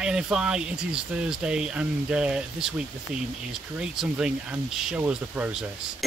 Hi NFI, it is Thursday and uh, this week the theme is create something and show us the process.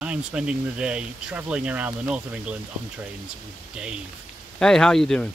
I'm spending the day travelling around the north of England on trains with Dave. Hey, how are you doing?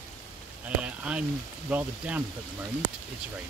Uh, I'm rather damp at the moment, it's raining.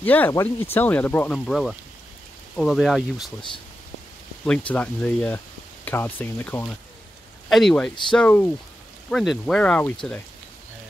Yeah, why didn't you tell me I'd have brought an umbrella? Although they are useless. Link to that in the uh, card thing in the corner. Anyway, so, Brendan, where are we today?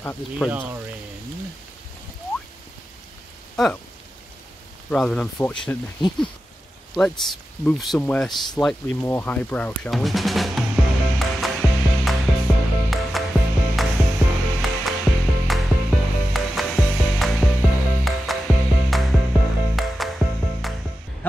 Uh, At this we print. are in Oh, rather an unfortunate name. Let's move somewhere slightly more highbrow, shall we?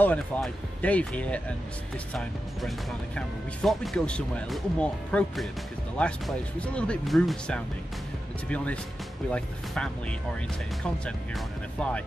NFI, Dave here, and this time Brendan behind the camera. We thought we'd go somewhere a little more appropriate because the last place was a little bit rude sounding. But to be honest, we like the family orientated content here on NFI,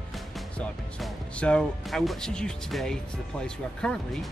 so I've been told. So I will introduce you today to the place we are currently.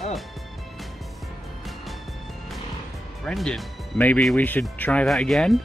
Oh. Brendan. Maybe we should try that again?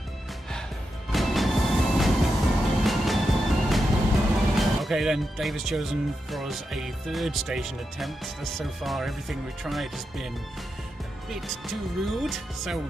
Okay then, Dave has chosen for us a third station attempt. As so far, everything we've tried has been a bit too rude. So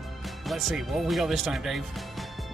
let's see, what have we got this time, Dave?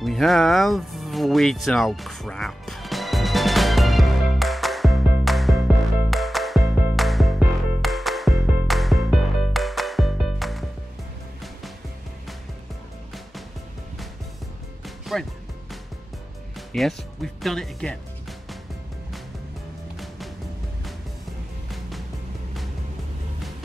We have Weeton oh crap. Brendan, Yes? we've done it again.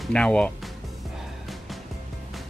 Now what?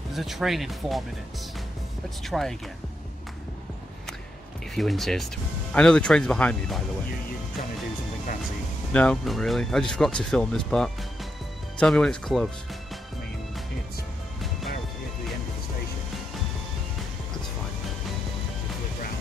There's a train in four minutes. Let's try again. If you insist. I know the train's behind me, by the way. You, you're trying to do something fancy. No, not really. I just forgot to film this part. Tell me when it's close. I mean, it's about here to the end of the station. That's fine. Just look round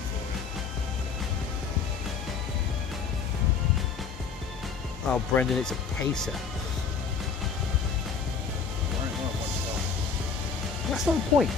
for Oh, Brendan, it's a pacer. That's not the point.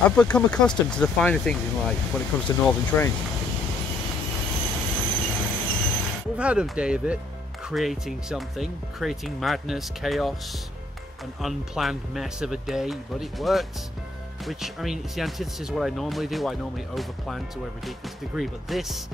I've become accustomed to the finer things in life when it comes to northern trains. We've had a day of it, creating something, creating madness, chaos, an unplanned mess of a day, but it worked. Which, I mean, it's the antithesis of what I normally do. I normally overplan to a ridiculous degree, but this,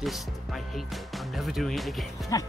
this, I hate it. I'm never doing it again.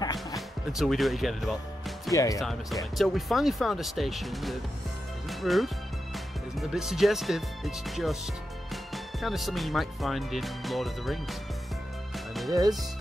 Until we do it again in about two Yeah, yeah, time or something. So we finally found a station that isn't rude, isn't a bit suggestive. It's just kind of something you might find in Lord of the Rings, and it is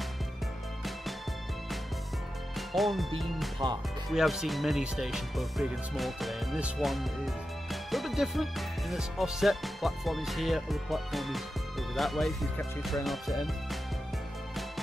Hornbeam Park. We have seen many stations, both big and small today, and this one is a little bit different in its offset. Platform is here, other platform is over that way. If you capture your train opposite end.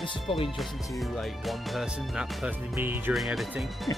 This is probably interesting to like one person, that person me during editing.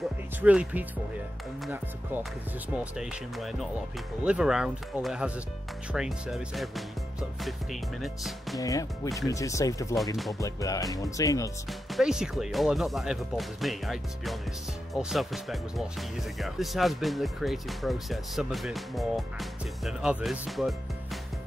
But it's really peaceful here, and that's of course because it's a small station where not a lot of people live around, although it has a train service every sort of 15 minutes. Yeah, yeah, which means it's safe to vlog in public without anyone seeing us. Basically, although not that ever bothers me, I, to be honest, all self-respect was lost years ago. This has been the creative process, some of it more active than others, but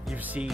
you've seen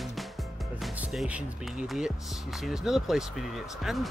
in stations being idiots, you've seen there's another place being idiots, and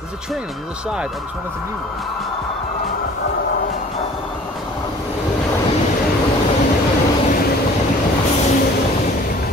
there's a train on the other side, and it's one of the new ones.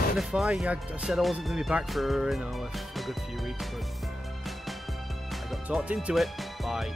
And if I, I, I said I wasn't going to be back for you know a, a good few weeks, but I got talked into it by.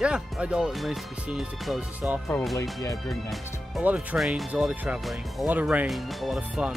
Yeah, I'd all it remains to be seen is to close this off. Probably, yeah, drink next. A lot of trains, a lot of travelling, a lot of rain, a lot of fun,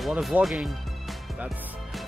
a lot of vlogging. That's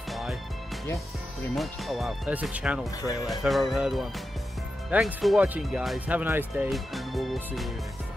FI. Yeah, pretty much. Oh wow, there's a channel trailer if I've ever heard one. Thanks for watching, guys. Have a nice day, and we will see you next time.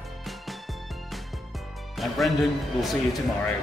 And Brendan, we'll see you tomorrow.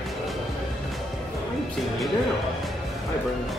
I'm seeing you now. Hi, Brendan.